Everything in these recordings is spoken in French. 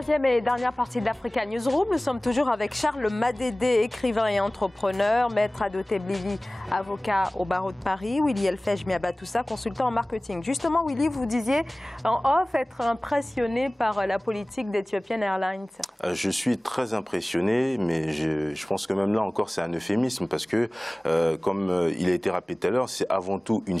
troisième et dernière partie d'Africa Newsroom. Nous sommes toujours avec Charles Madédé, écrivain et entrepreneur, maître Adoté Blili, avocat au barreau de Paris, Willy Elfej Miabatoussa, consultant en marketing. Justement, Willy, vous disiez en off être impressionné par la politique d'Ethiopian Airlines. Euh, je suis très impressionné, mais je, pense que même là encore c'est un euphémisme parce que, euh, comme euh, il a été rappelé tout à l'heure, c'est avant tout une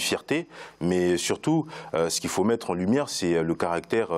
fierté, mais surtout, ce qu'il faut mettre en lumière, c'est le caractère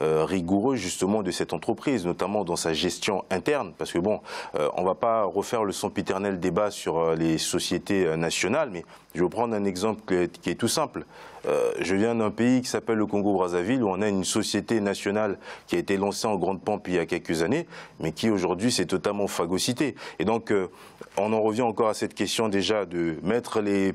rigoureux justement de cette entreprise, notamment dans sa gestion interne, parce que bon, on ne va pas refaire le sempiternel débat sur les sociétés nationales, mais je vais prendre un exemple qui est tout simple. Euh, je viens d'un pays qui s'appelle le Congo-Brazzaville, où on a une société nationale qui a été lancée en grande pompe il y a quelques années, mais qui aujourd'hui s'est totalement phagocytée. Et donc, euh, on en revient encore à cette question déjà de mettre les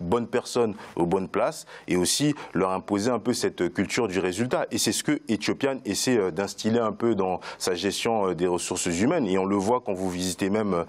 bonnes personnes aux bonnes places et aussi leur imposer un peu cette culture du résultat. Et c'est ce que Ethiopian essaie euh, d'instiller un peu dans sa gestion des ressources humaines. Et on le voit quand vous visitez même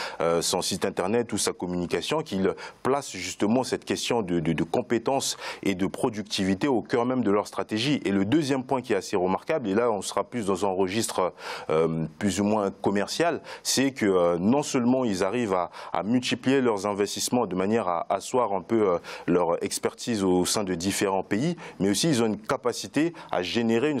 son site internet ou sa communication, qu'il place justement cette question de, compétences et de production au cœur même de leur stratégie. Et le deuxième point qui est assez remarquable, et là on sera plus dans un registre euh, plus ou moins commercial, c'est que euh, non seulement ils arrivent à, multiplier leurs investissements de manière à asseoir un peu euh, leur expertise au sein de différents pays, mais aussi ils ont une capacité à générer une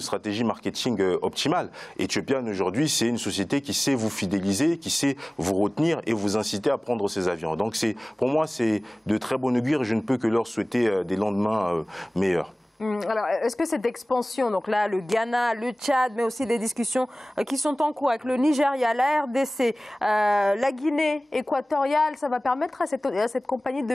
stratégie marketing optimale. Ethiopian aujourd'hui, c'est une société qui sait vous fidéliser, qui sait vous retenir et vous inciter à prendre ces avions. Donc pour moi, c'est de très bon augure. Je ne peux que leur souhaiter des lendemains meilleur. Hum, alors, est-ce que cette expansion, donc là, le Ghana, le Tchad, mais aussi des discussions euh, qui sont en cours avec le Nigeria, la RDC, euh, la Guinée équatoriale, ça va permettre à cette, compagnie de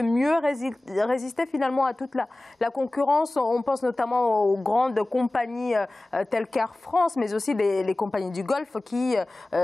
mieux résister finalement à toute la, concurrence? On pense notamment aux grandes compagnies euh, telles qu'Air France, mais aussi les, compagnies du Golfe qui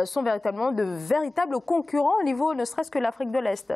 sont véritablement de véritables concurrents au niveau ne serait-ce que l'Afrique de l'Est.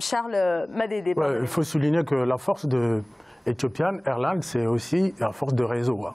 Charles Madédé. il faut souligner que la force de Ethiopian Airlines, c'est aussi à force de réseau. Hein.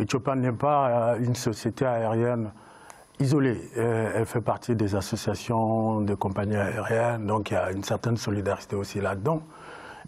Ethiopian n'est pas euh, une société aérienne isolée. Euh, elle fait partie des associations de compagnies aériennes, donc il y a une certaine solidarité aussi là-dedans.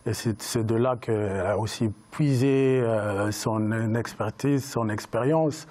Et c'est de là qu'elle a aussi puisé euh, son expertise, son expérience.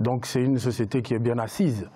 Donc c'est une société qui est bien assise.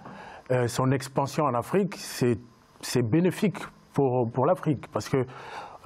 son expansion en Afrique, c'est bénéfique pour, pour l'Afrique, parce que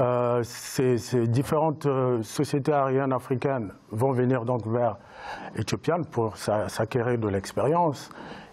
euh, ces, différentes euh, sociétés aériennes africaines vont venir donc vers Ethiopian pour s'acquérir de l'expérience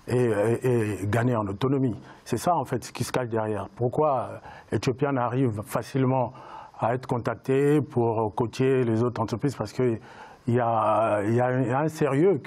et, gagner en autonomie. C'est ça en fait ce qui se cache derrière. Pourquoi Ethiopian arrive facilement à être contacté pour coacher les autres entreprises? Parce qu'il y, a, un sérieux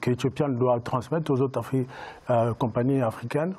qu'Ethiopian doit transmettre aux autres euh, compagnies africaines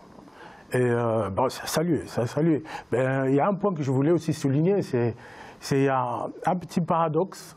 et euh, bon, ça salue, ça salue. Ben, il y a un point que je voulais aussi souligner, c'est qu'il y a un petit paradoxe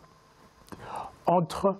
entre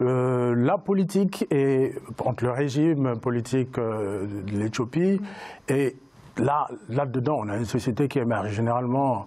euh, la politique et entre le régime politique euh, de l'Éthiopie et là, là-dedans, on a une société qui émerge généralement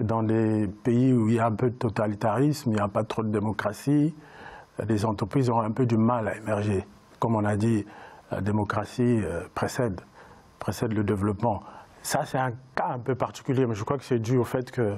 dans des pays où il y a un peu de totalitarisme, il n'y a pas trop de démocratie. Les entreprises ont un peu du mal à émerger. Comme on a dit, la démocratie précède précède le développement. Ça, c'est un cas un peu particulier, mais je crois que c'est dû au fait que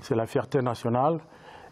c'est la fierté nationale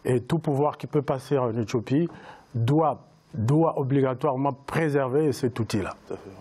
et tout pouvoir qui peut passer en Éthiopie doit, doit obligatoirement préserver cet outil-là.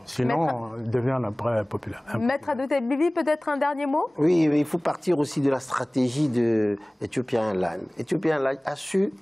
Sinon, il devient après populaire. Maître Adoté Bibi, peut-être un dernier mot? Oui, mais il faut partir aussi de la stratégie de Ethiopian Airlines. Ethiopian Airlines a su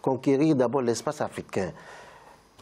conquérir d'abord l'espace africain.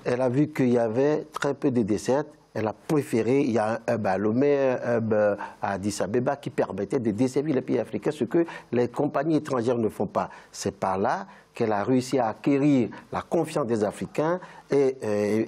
Elle a vu qu'il y avait très peu de desserts elle a préféré, il y a un hub à Lomé, un hub à Addis Abeba qui permettait de desservir les pays africains, ce que les compagnies étrangères ne font pas. C'est par là qu'elle a réussi à acquérir la confiance des Africains et, euh,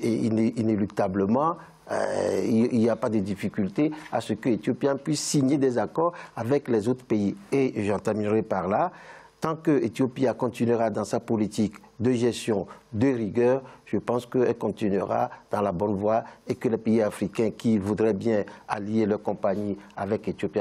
inéluctablement, euh, il n'y a pas de difficulté à ce que Ethiopian puisse signer des accords avec les autres pays. Et j'en terminerai par là tant que l'Éthiopie continuera dans sa politique de gestion de rigueur, je pense qu'elle continuera dans la bonne voie et que les pays africains qui voudraient bien allier leur compagnie avec l'Éthiopie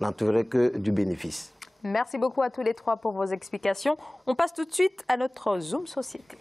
n'en trouveraient que du bénéfice. Merci beaucoup à tous les trois pour vos explications. On passe tout de suite à notre Zoom Société.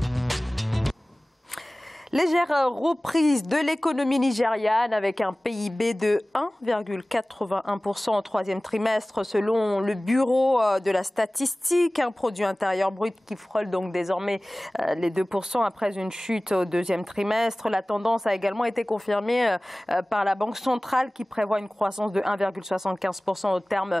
Légère reprise de l'économie nigériane avec un PIB de 1,81% au troisième trimestre selon le Bureau euh, de la statistique, un produit intérieur brut qui frôle donc désormais euh, les 2% après une chute au deuxième trimestre. La tendance a également été confirmée euh, par la Banque centrale qui prévoit une croissance de 1,75% au terme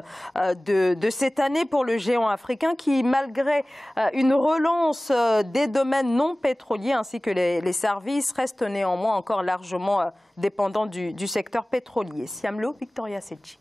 de, cette année pour le géant africain qui, malgré une relance des domaines non pétroliers ainsi que les, les services, service reste néanmoins encore largement euh, dépendant du, secteur pétrolier. Siamlo, Victoria Sechi.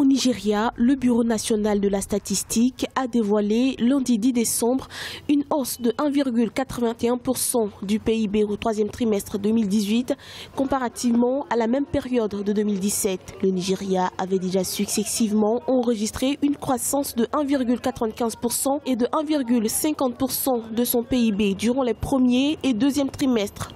Au Nigeria, le Bureau national de la statistique a dévoilé lundi 10 décembre une hausse de 1,81% du PIB au troisième trimestre 2018 comparativement à la même période de 2017. Le Nigeria avait déjà successivement enregistré une croissance de 1,95% et de 1,50% de son PIB durant les premiers et deuxième trimestres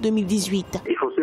2018. Il faut se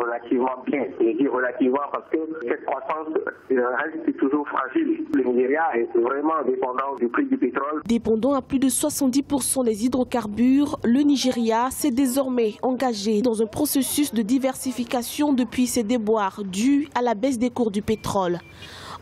relativement bien. Je dis relativement parce que cette croissance reste toujours fragile. Le Nigeria est vraiment dépendant du prix du pétrole. Dépendant à plus de 70% des hydrocarbures, le Nigeria s'est désormais engagé dans un processus de diversification depuis ses déboires dus à la baisse des cours du pétrole.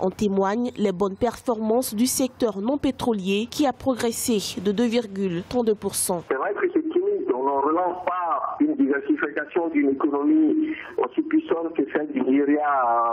En témoignent les bonnes performances du secteur non pétrolier qui a progressé de 2,32%. C'est vrai que c'est timide, on ne relance pas une diversification d'une économie aussi puissante que celle du Nigeria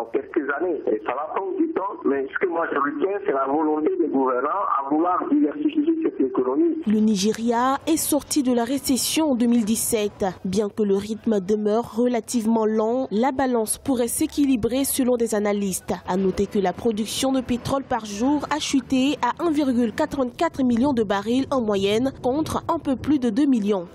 en quelques années. Ça va prendre du temps, mais ce que moi je retiens, c'est la volonté des gouvernants à vouloir diversifier cette économie. Le Nigeria est sorti de la récession en 2017. Bien que le rythme demeure relativement lent, la balance pourrait s'équilibrer selon des analystes. À noter que la production de pétrole par jour a chuté à 1,84 million de barils en moyenne contre un peu plus de 2 millions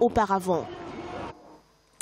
auparavant.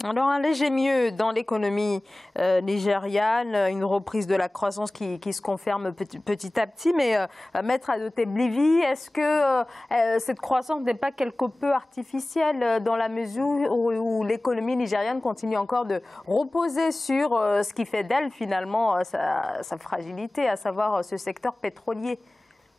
Alors un léger mieux dans l'économie euh, nigériane, une reprise de la croissance qui, se confirme petit, à petit, mais euh, Maître Adote Blivi, est-ce que euh, cette croissance n'est pas quelque peu artificielle dans la mesure où, l'économie nigériane continue encore de reposer sur ce qui fait d'elle finalement sa, sa, fragilité, à savoir ce secteur pétrolier?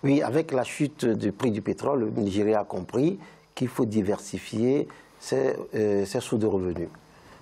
Oui, avec la chute du prix du pétrole, le Nigeria a compris qu'il faut diversifier ses, ses sources de revenus.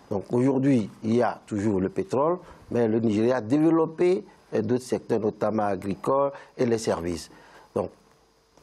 Donc aujourd'hui, il y a toujours le pétrole, mais le Nigeria a développé d'autres secteurs, notamment agricoles et les services. Donc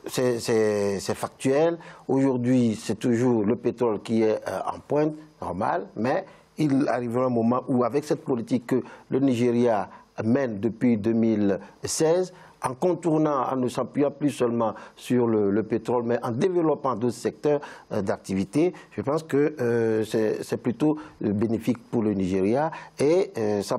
c'est factuel. Aujourd'hui, c'est toujours le pétrole qui est euh, en pointe, normal, mais il arrivera un moment où, avec cette politique que le Nigeria mène depuis 2016, en contournant, en ne s'appuyant plus seulement sur le, pétrole, mais en développant d'autres secteurs euh, d'activité, je pense que euh, c'est plutôt bénéfique pour le Nigeria et euh, ça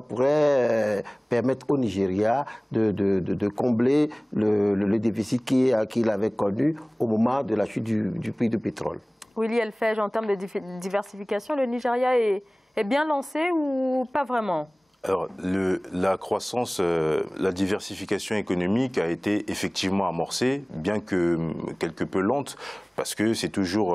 pourrait permettre au Nigeria de, combler le, déficit qu'il avait connu au moment de la chute du, prix du pétrole. Willy Elfège, en termes de diversification, le Nigeria est bien lancé ou pas vraiment? Alors, le, la croissance, euh, la diversification économique a été effectivement amorcée, bien que quelque peu lente, parce que c'est toujours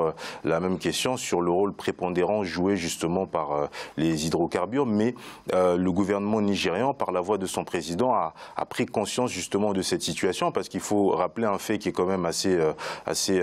euh, la même question sur le rôle prépondérant joué justement par euh, les hydrocarbures. Mais le gouvernement nigérian, par la voix de son président, a, pris conscience justement de cette situation, parce qu'il faut rappeler un fait qui est quand même assez, assez,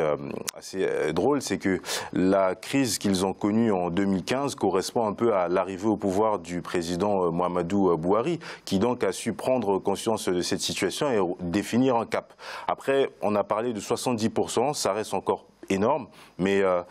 assez drôle, c'est que la crise qu'ils ont connue en 2015 correspond un peu à l'arrivée au pouvoir du président Mohamed Amadou Bouhari, qui donc a su prendre conscience de cette situation et définir un cap. Après, on a parlé de 70%, ça reste encore énorme, mais euh,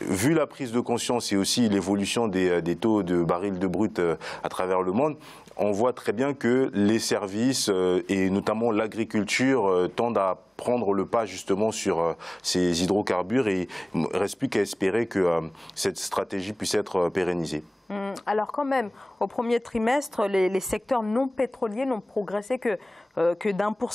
vu la prise de conscience et aussi l'évolution des, euh, taux de barils de brut euh, à travers le monde, on voit très bien que les services et notamment l'agriculture tendent à prendre le pas justement sur ces hydrocarbures et il ne reste plus qu'à espérer que cette stratégie puisse être pérennisée. Hum, alors quand même, au premier trimestre, les, secteurs non pétroliers n'ont progressé que, euh, que d'un pour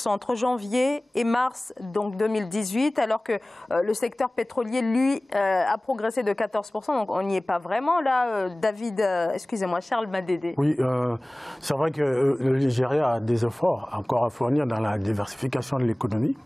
cent entre janvier et mars donc 2018, alors que euh, le secteur pétrolier, lui, euh, a progressé de 14%. Donc on n'y est pas vraiment là. David, excusez-moi, Charles Madédé. Oui, c'est vrai que le Nigeria a des efforts encore à fournir dans la diversification de l'économie.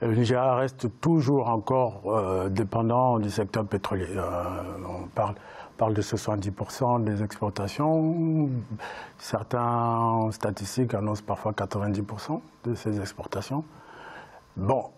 Le Nigeria reste toujours encore dépendant du secteur pétrolier. on parle parle de 70% des exportations. Certains statistiques annoncent parfois 90% de ces exportations. Bon,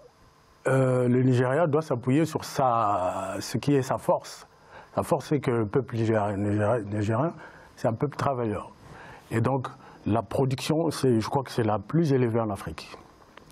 euh, le Nigeria doit s'appuyer sur sa, ce qui est sa force. La force, c'est que le peuple nigérien, c'est un peuple travailleur. Et donc, la production, je crois que c'est la plus élevée en Afrique.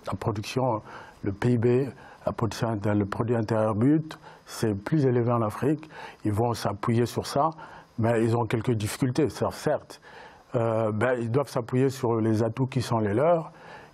La production, le PIB, le produit intérieur brut, c'est plus élevé en Afrique. Ils vont s'appuyer sur ça, mais ils ont quelques difficultés, certes. Euh, ben, ils doivent s'appuyer sur les atouts qui sont les leurs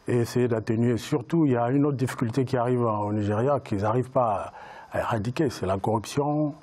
et essayer d'atténuer. Surtout, il y a une autre difficulté qui arrive au Nigeria qu'ils n'arrivent pas à éradiquer, c'est la corruption,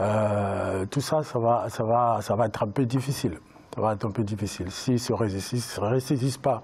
euh, tout ça, ça va, être un peu difficile. Ça va être un peu difficile. S'ils ne se résistent pas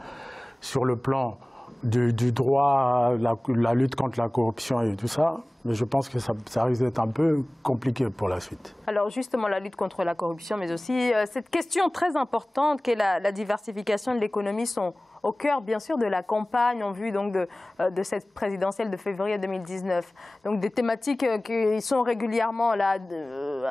sur le plan du, droit, la, lutte contre la corruption et tout ça, mais je pense que ça, risque d'être un peu compliqué pour la suite. Alors justement, la lutte contre la corruption, mais aussi euh, cette question très importante qu'est la, la diversification de l'économie sont au cœur, bien sûr, de la campagne en vue donc, de, euh, de cette présidentielle de février 2019. Donc des thématiques euh, qui sont régulièrement là,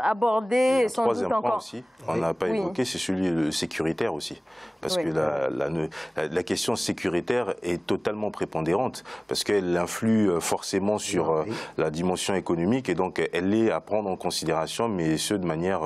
abordées. Et sans doute encore... point aussi, on n'a pas évoqué, c'est celui sécuritaire aussi. Parce que la, la, la, question sécuritaire est totalement prépondérante, parce qu'elle influe euh, forcément sur la dimension économique, et donc elle est à prendre en considération, mais ce de manière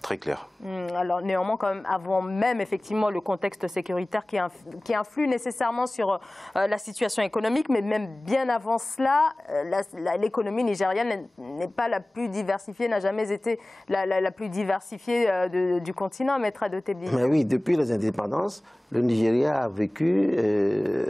très claire. Hum, alors néanmoins, quand même, avant même effectivement le contexte sécuritaire qui, qui influe nécessairement sur euh, la situation économique, mais même bien avant cela, euh, l'économie nigérienne n'est pas la plus diversifiée, n'a jamais été la, plus diversifiée euh, du continent, Maître Adotebli. Mais oui, depuis les indépendances, le Nigeria a vécu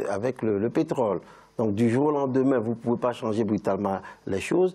avec le, le pétrole. Donc du jour au lendemain, vous ne pouvez pas changer brutalement les choses.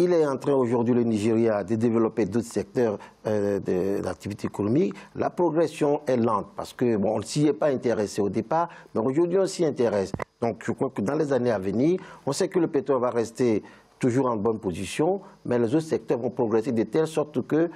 Il est en train aujourd'hui, le Nigeria, de développer d'autres secteurs euh, d'activité économique. La progression est lente parce que bon, on ne s'y est pas intéressé au départ, mais aujourd'hui on s'y intéresse. Donc je crois que dans les années à venir, on sait que le pétrole va rester toujours en bonne position, mais les autres secteurs vont progresser de telle sorte que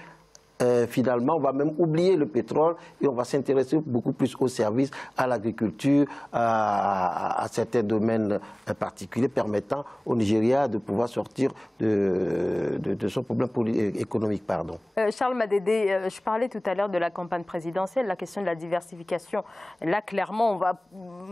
euh, finalement, on va même oublier le pétrole et on va s'intéresser beaucoup plus aux services, à l'agriculture, à, certains domaines euh, particuliers permettant au Nigeria de pouvoir sortir de, son problème économique. Pardon. Euh, Charles Madédé, je parlais tout à l'heure de la campagne présidentielle, la question de la diversification. Là, clairement, on va,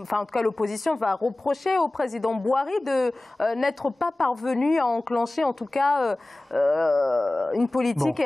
enfin, en tout cas, l'opposition va reprocher au président Boari de n'être pas parvenu à enclencher, en tout cas, une politique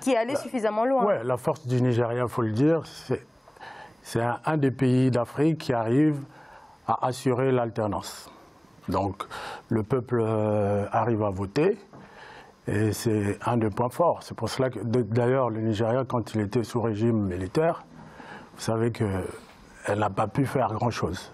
qui allait suffisamment loin. Oui, la force du Nigeria, il faut le dire, c'est un, des pays d'Afrique qui arrive à assurer l'alternance. Donc le peuple euh, arrive à voter et c'est un des points forts. C'est pour cela que d'ailleurs le Nigeria, quand il était sous régime militaire, vous savez qu'elle n'a pas pu faire grand-chose.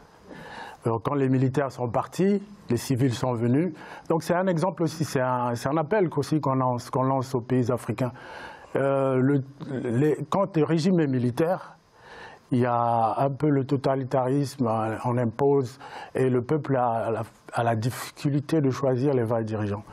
Quand les militaires sont partis, les civils sont venus. Donc c'est un exemple aussi, c'est un, un, appel aussi qu'on lance, aux pays africains. Euh, quand le régime est militaire, il y a un peu le totalitarisme, on impose, et le peuple a, la difficulté de choisir les vrais dirigeants.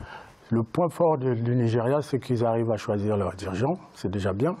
Le point fort du, Nigeria, c'est qu'ils arrivent à choisir leurs dirigeants, c'est déjà bien,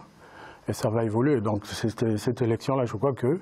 et ça va évoluer. Donc cette élection-là, je crois que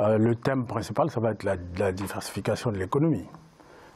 euh, le thème principal, ça va être la diversification de l'économie.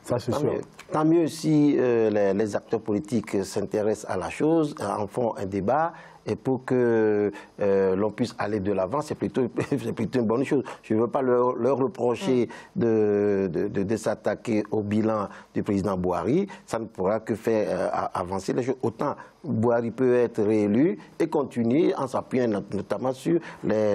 Ça, c'est sûr. Tant mieux si euh, les, acteurs politiques s'intéressent à la chose, en font un débat, et pour que euh, l'on puisse aller de l'avant, c'est plutôt, plutôt, une bonne chose. Je ne veux pas leur, reprocher mm. de, de, s'attaquer au bilan du président Bouhari. Ça ne pourra que faire euh, avancer les choses. Autant Bouhari peut être réélu et continuer en s'appuyant notamment sur les,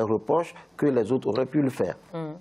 reproches que les autres auraient pu le faire. Mm.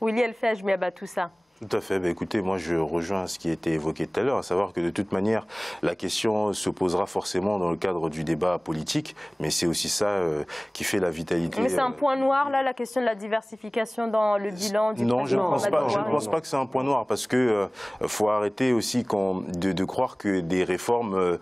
William Fej, tout ça. Tout à fait. Ben, écoutez, moi je rejoins ce qui a été évoqué tout à l'heure, à savoir que de toute manière, la question se posera forcément dans le cadre du débat politique, mais c'est aussi ça euh, qui fait la vitalité. Mais c'est un euh, point noir, là, la question de la diversification dans le bilan du Non, je ne pense, pas, je ne pense pas que c'est un point noir, parce qu'il euh, faut arrêter aussi de, de, croire que des réformes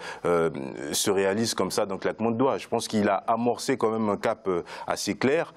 se réalisent comme ça d'un claquement de doigts. Je pense qu'il a amorcé quand même un cap assez clair,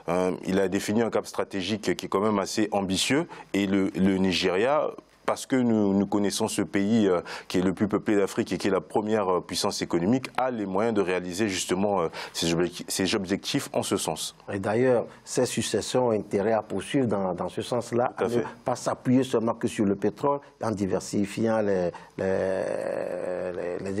il a défini un cap stratégique qui est quand même assez ambitieux, et le, le Nigeria parce que nous, connaissons ce pays euh, qui est le plus peuplé d'Afrique et qui est la première euh, puissance économique, a les moyens de réaliser justement euh, ces, objectifs, en ce sens. Et d'ailleurs, ces successions ont intérêt à poursuivre dans, ce sens-là, à, ne pas s'appuyer seulement que sur le pétrole, en diversifiant les, les,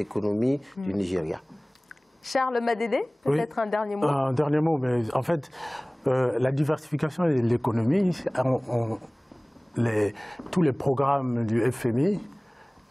économies du hmm. Nigeria. Charles Madédé, peut-être un dernier mot Un dernier mot, mais en fait, la diversification de l'économie, les, tous les programmes du FMI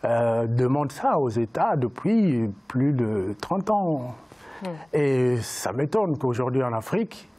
euh, demandent ça aux États depuis plus de 30 ans. Hmm. Et ça m'étonne qu'aujourd'hui en Afrique,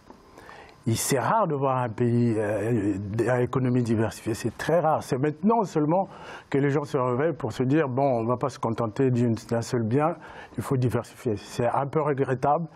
c'est rare de voir un pays euh, à économie diversifiée, c'est très rare. C'est maintenant seulement que les gens se réveillent pour se dire bon, on ne va pas se contenter d'un seul bien, il faut diversifier. C'est un peu regrettable,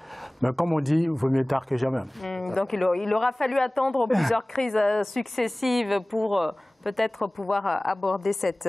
mais comme on dit, il vaut mieux tard que jamais. Mmh, donc il, aura fallu attendre plusieurs crises euh, successives pour euh, peut-être pouvoir aborder cette,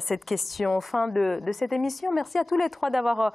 cette question. Fin de, cette émission. Merci à tous les trois d'avoir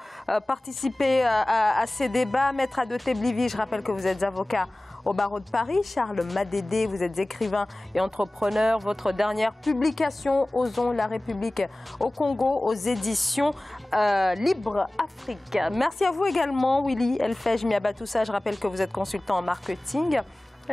participé à, ces débats. Maître Adoté Blivi, je rappelle que vous êtes avocat au barreau de Paris. Charles Madédé, vous êtes écrivain et entrepreneur. Votre dernière publication, Osons la République au Congo, aux éditions euh, Libre Afrique. Merci à vous également, Willy Elfej Miabatoussa. Je rappelle que vous êtes consultant en marketing.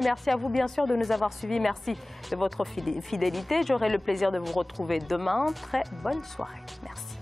Merci à vous, bien sûr, de nous avoir suivis. Merci de votre fidélité. J'aurai le plaisir de vous retrouver demain. Très bonne soirée. Merci.